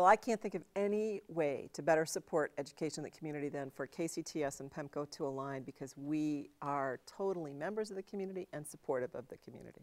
Well, I can't think of any way to better support education in the community than for KCTS and PEMCO to align because we are totally members of the community and supportive of the community.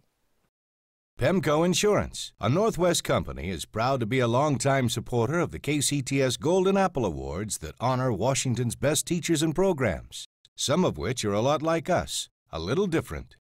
PEMCO Insurance, a Northwest company, is proud to be a longtime supporter of the KCTS Golden Apple Awards that honor Washington's best teachers and programs, some of which are a lot like us, a little different.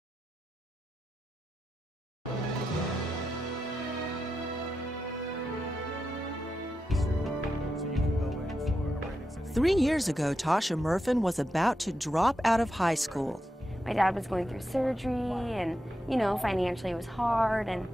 Three years ago, Tasha Murfin was about to drop out of high school. My dad was going through surgery, and you know, financially it was hard, and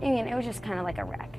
I mean, it was just kind of like a wreck.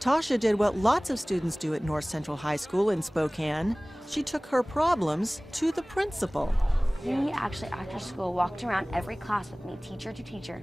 Tasha did what lots of students do at North Central High School in Spokane. She took her problems to the principal. He actually, after school, walked around every class with me, teacher to teacher.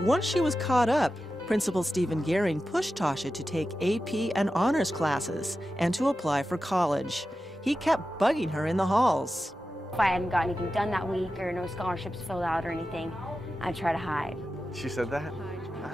Once she was caught up, Principal Stephen Gering pushed Tasha to take AP and honors classes and to apply for college. He kept bugging her in the halls. If I hadn't got anything done that week or no scholarships filled out or anything, I'd try to hide. She said that?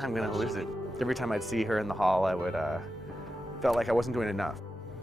I'm gonna lose it. Every time I'd see her in the hall, I would, uh, felt like I wasn't doing enough.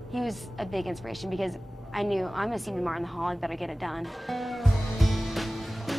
He was a big inspiration because I knew I'm gonna see him tomorrow in the hall, I better get it done.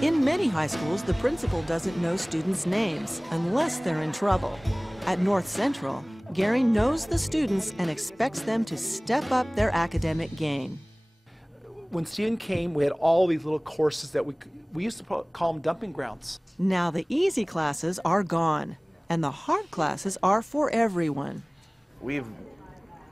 In many high schools, the principal doesn't know students' names unless they're in trouble. At North Central, Gary knows the students and expects them to step up their academic game. When Stephen came, we had all these little courses that we, we used to call them dumping grounds. Now the easy classes are gone, and the hard classes are for everyone. We've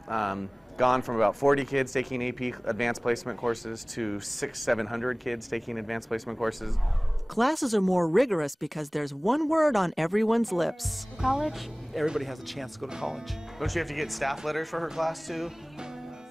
um, gone from about 40 kids taking AP advanced placement courses to six, 700 kids taking advanced placement courses. Classes are more rigorous because there's one word on everyone's lips. College? Everybody has a chance to go to college. Don't you have to get staff letters for her class too?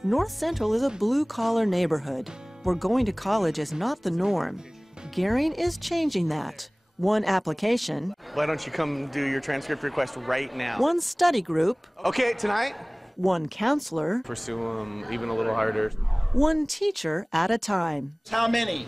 North Central is a blue collar neighborhood where going to college is not the norm. Gering is changing that. One application. Why don't you come do your transcript request right now? One study group. Okay, tonight? One counselor, pursue them even a little harder, one teacher at a time. How many?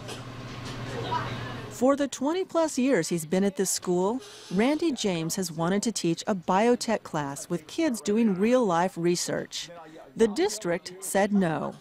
For the 20 plus years he's been at this school, Randy James has wanted to teach a biotech class with kids doing real life research. The district said no.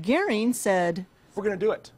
Gering said, We're going to do it.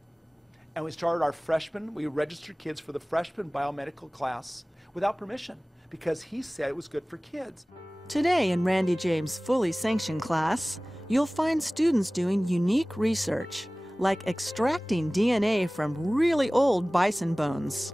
And we started our freshman, we registered kids for the freshman biomedical class without permission because he said it was good for kids. Today in Randy James' fully sanctioned class, you'll find students doing unique research, like extracting DNA from really old bison bones.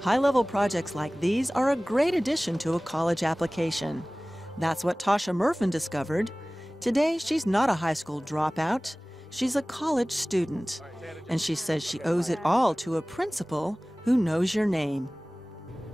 High-level projects like these are a great addition to a college application. That's what Tasha Murfin discovered. Today, she's not a high school dropout. She's a college student. And she says she owes it all to a principal who knows your name.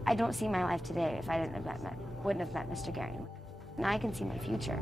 I don't see my life today if I didn't have met, wouldn't have met Mr. Gering. Now I can see my future.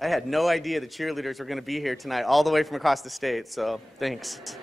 I had no idea the cheerleaders were going to be here tonight, all the way from across the state, so thanks.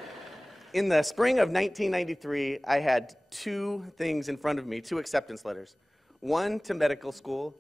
In the spring of 1993, I had two things in front of me, two acceptance letters. One to medical school,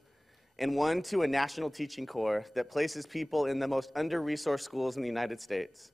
and one to a national teaching corps that places people in the most under-resourced schools in the United States.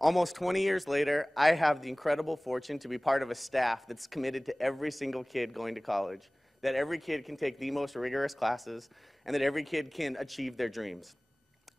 Almost 20 years later, I have the incredible fortune to be part of a staff that's committed to every single kid going to college, that every kid can take the most rigorous classes, and that every kid can achieve their dreams.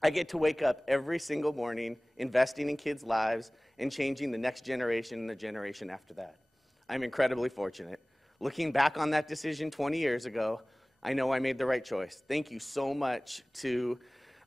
I get to wake up every single morning investing in kids' lives and changing the next generation and the generation after that. I'm incredibly fortunate. Looking back on that decision 20 years ago, I know I made the right choice. Thank you so much to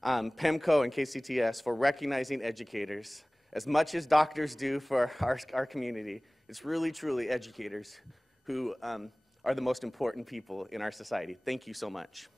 um, PEMCO and KCTS for recognizing educators. As much as doctors do for our, our community, it's really, truly educators who um, are the most important people in our society. Thank you so much.